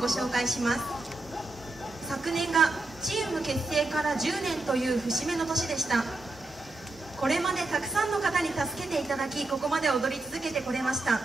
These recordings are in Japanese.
ご紹介します。昨年がチーム結成から10年という節目の年でした。これまでたくさんの方に助けていただきここまで踊り続けてこれました。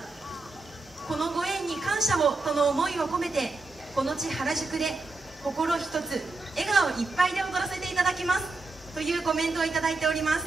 このご縁に感謝をとの思いを込めてこの地原宿で心一つ笑顔いっぱいで踊らせていただきます。というコメントをいただいております。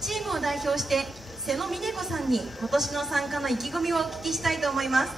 チームを代表して瀬野峰子さんに今年の参加の意気込みをお聞きしたいと思います。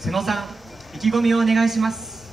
瀬野さん意気込みをお願いします。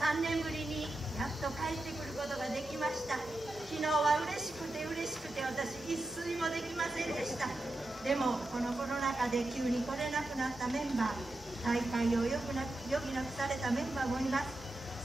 3年ぶりにやっと帰ってくることができました。昨日は嬉しくて嬉しくて私一睡もできませんでした。でもこのコロナ禍で急に来れなくなったメンバー大会を余儀なく余儀なくされたメンバーもいます。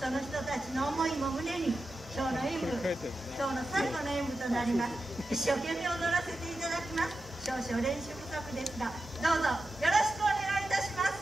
その人たちの思いも胸に今日の演舞今日の最後の演舞となります。一生懸命踊らせていただきます。少々練習不足ですがどうぞよろしくお願いいたします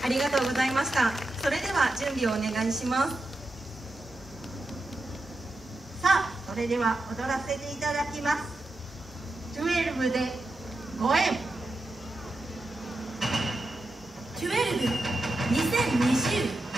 ありがとうございました。それでは準備をお願いします。さあそれでは踊らせていただきます。12でご縁。1220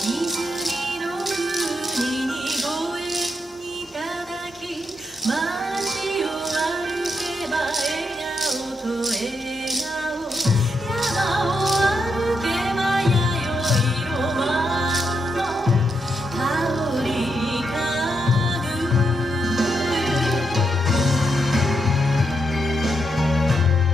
洗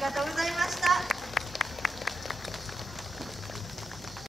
がとうございました。